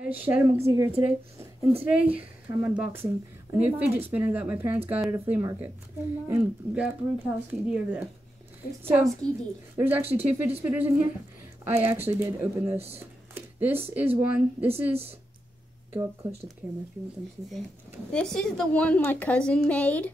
Guys, Shadow Monkey here today, and today I'm unboxing a new fidget spinner that my parents got at a flea market. And got Brutowski D over there. So- Towski D. There's actually two fidget spinners in here. I actually did open this. This is one. This is. Go up close to the camera if you want them to see that. This is the one my cousin made.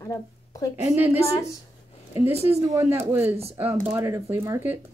Out of plexiglass. And then this is, and this is the one that was um, bought at a flea market.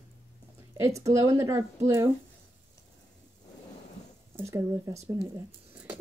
It's glow in the dark blue. I just got a really fast spin right there,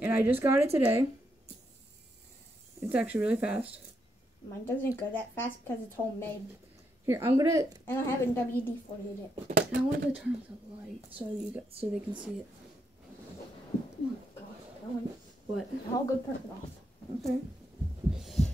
and I just got it today. It's actually really fast. Mine doesn't go that fast because it's homemade. Here, I'm gonna. And I haven't WD 40 it. I want to turn the light so you got so they can see it. Oh my gosh. One. What? I'll go turn it off. Okay.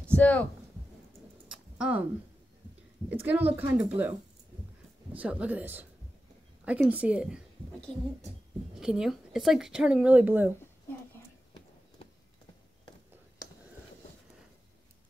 So, um, it's gonna look kind of blue. So look at this. I can see it. I can't. Can you? It's like turning really blue. Yeah, I can.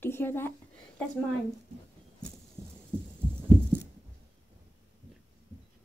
Do you hear that? That's mine.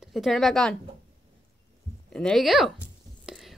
Okay, turn it back on. And there you go.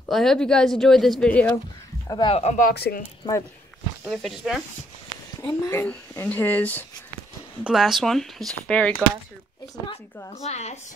Well, I hope you guys enjoyed this video about unboxing my blue fidget spinner And mine. and, his glass one, his fairy glass or It's not plexiglass. glass.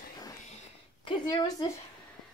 Because there was this,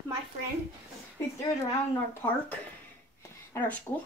my friend, we threw it around in our park at our school.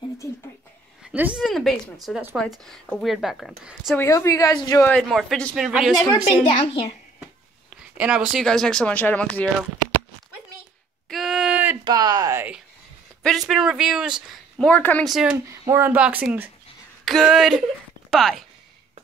And it didn't break. This is in the basement, so that's why it's a weird background. So we hope you guys enjoyed more fidget spinner videos. I've never been soon. down here. And I will see you guys next time on Shadow Monkey Zero. With me. Goodbye. Fidget spinner reviews, more coming soon, more unboxings. Goodbye.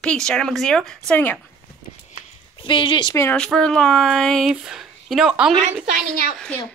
Peace, Shadow Monkey Zero, signing out. Fidget spinners for life. You know, I'm gonna, I'm signing out too.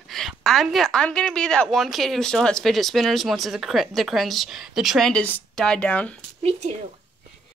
I'm gonna, I'm gonna be that one kid who still has fidget spinners once the the trends, the trend is died down. Me too.